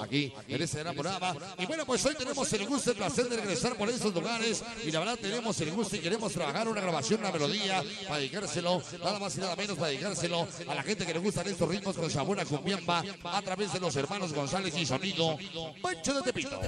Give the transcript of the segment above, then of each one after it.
aquí en este gran programa. Y bueno, pues hoy tenemos el gusto y el placer de regresar por esos lugares. Y la verdad tenemos el gusto y queremos trabajar una grabación, una melodía para dedicárselo, nada más y nada menos para dedicárselo a la gente que le gustan estos ritmos con sabor a cumbiamba a través de los hermanos González y sonido Pancho de Tepito.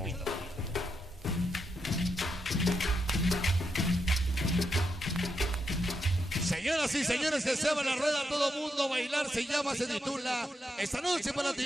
Señoras y señores, que se va la rueda, todo mundo a bailar, se llama, se titula Esta noche para ti.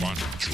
Pancho.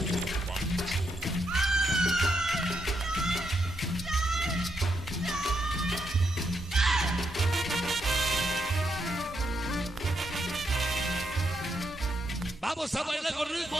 Vamos a bailar con ritmo.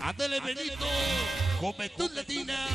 Ándale, Benito. Juventud Latina.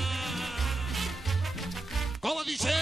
¿Cómo dice?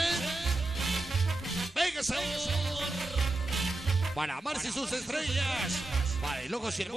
Venga, sabor. Para amarse sus estrellas. Para el loco y el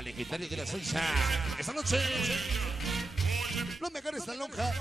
el legendario de la salsa. Esta noche. Lo mejor esta lonja.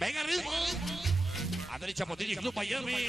Venga, ritmo. A derecha, Potini Club Miami.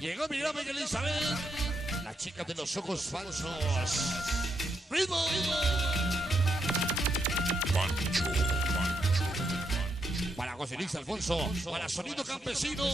Llegó mi gran Elizabeth. La chica de los ojos falsos. ¡Ritmo! Pancho. Para José Luis Alfonso. Para Sonido Campesino.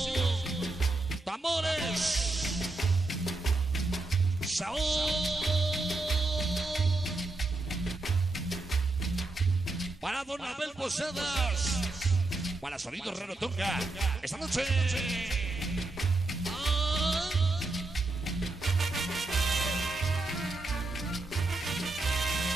Tambores. Sabor. Para Don Abel Posadas. Para Sonido Raro Tonga. Esta noche.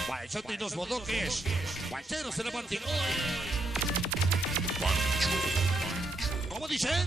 Para el y los bodoques. Guancheros levantan hoy. Pancho. ¿Cómo dicen?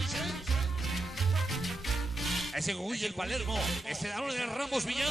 Ese Guy el Palermo, ese Darón de Ramos Villán.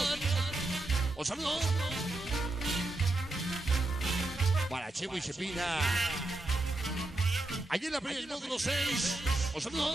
Un saludo. Para Chevo y Chepina. Allí en la playa del módulo 6. Un saludo.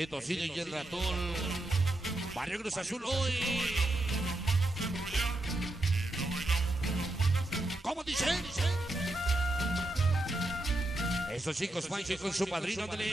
Ese tocino y el ratón. Barrio Cruz Azul hoy. ¿Cómo dicen? Esos chicos y con su padrino, ándale.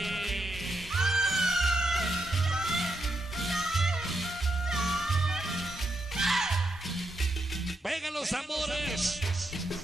Vengan los amores.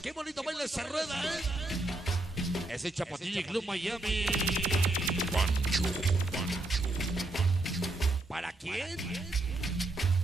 Qué bonito baila esa rueda, ¿eh? Ese Chapotillo y Club Miami. Pancho. ¿Para quién?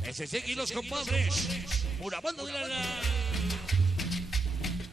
Ese y los compadres. Pura banda de la.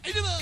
¡Ahí va!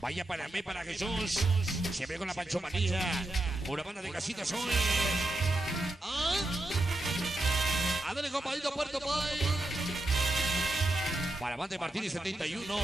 Vaya para mí, para Jesús. Se ve con la panchomanía. Pura banda de casitas hoy. ¿Ah? Ándale, compadrito Puerto Pay. Para Bande Martínez 71.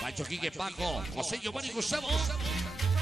Pancho Quique Paco. José Giovanni Gustavo.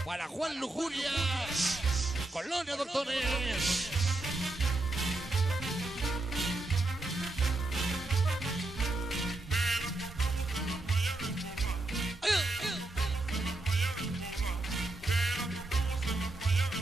Para Juan Lujurias. Colonia Doctores.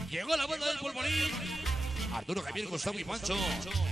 Llegó la banda del polvorín. Arturo Javier Gustavo y Pancho.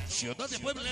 Ciudad de Puebla.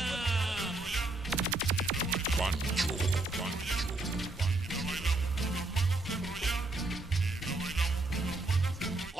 Pancho, Pancho.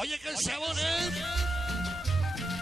Oye, qué sabor, ¿eh?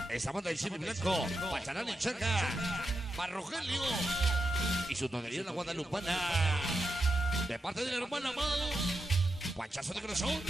Esa banda de Chile Blanco. Pacharán y Chaca. Para Rogelio. Y su tontería en la Guadalupana. De parte del hermano amado. Panchazo de corazón.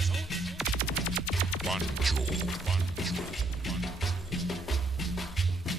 Pancho, Pancho.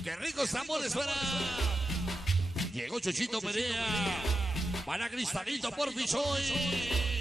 ¡Qué ricos amores para! Llegó Chuchito Perea. Para Cristalito por hoy.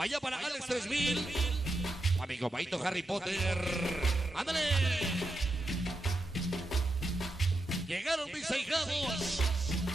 Vaya para Alex 3000. A mi compañito Harry Potter. ¡Ándale! Llegaron mis ahijados.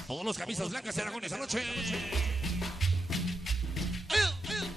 Todos los camisas blancas de Aragón esta noche. ¡Ay, ay!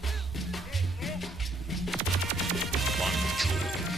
Pancho,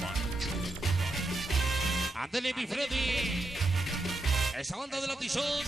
Pancho. Ándele, mi Freddy. Esa banda de la tizón.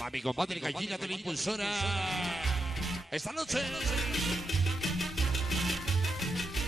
Pa' mi compadre Gallina de la impulsora. Esta noche.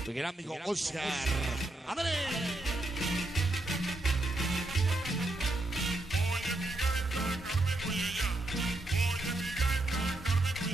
Mi gran amigo Oscar. ¡Ándale!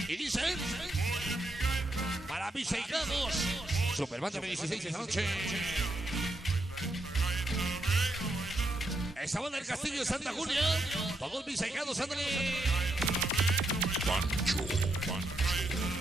Y dicen. Para mis ahijados. Superman de 16 esta noche. Esa banda del Castillo de Santa Julia. Todos mis ahijados, ándale.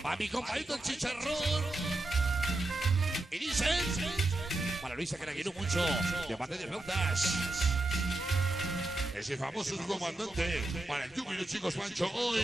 Para mi compadrito el chicharrón. Y dicen. Para Luisa que la quiero mucho. De parte de Flautas. Ese famoso comandante. Para el Yuki y los chicos Pancho hoy.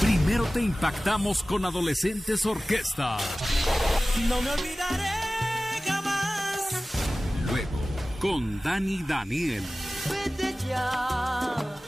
Primero te impactamos con Adolescentes Orquesta. No me olvidaré jamás. Luego, con Dani Daniel. Vete ya.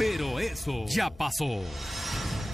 Pero eso ya pasó.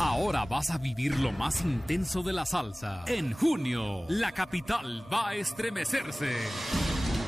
Ahora vas a vivir lo más intenso de la salsa. En junio, la capital va a estremecerse.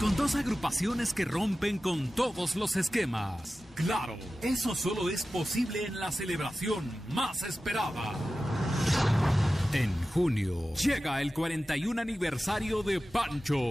Con dos agrupaciones que rompen con todos los esquemas. Claro, eso solo es posible en la celebración más esperada. En junio, llega el 41 aniversario de Pancho.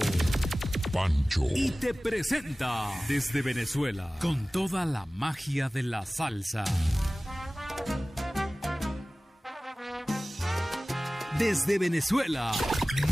Pancho, Y te presenta desde Venezuela con toda la magia de la salsa. Desde Venezuela,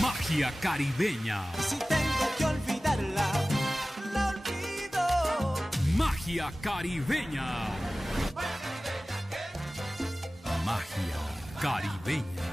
magia caribeña, Si tengo que olvidarla, la olvido. magia caribeña. Magia caribeña.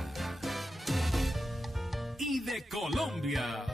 Y de Colombia.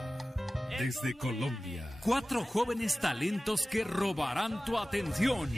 Desde Colombia, cuatro jóvenes talentos que robarán tu atención.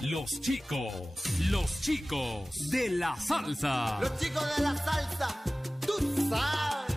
Los chicos, los chicos de la salsa. Los chicos de la salsa, tú sabes.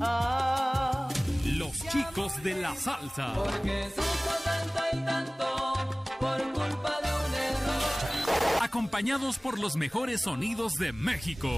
Ah, Los chicos de la salsa. porque supo tanto y tanto por culpa de un error. Acompañados por los mejores sonidos de México.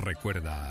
Recuerda,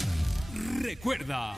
recuerda.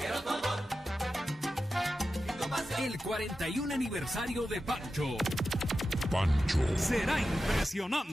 El 41 aniversario de Pancho Pancho, será impresionante.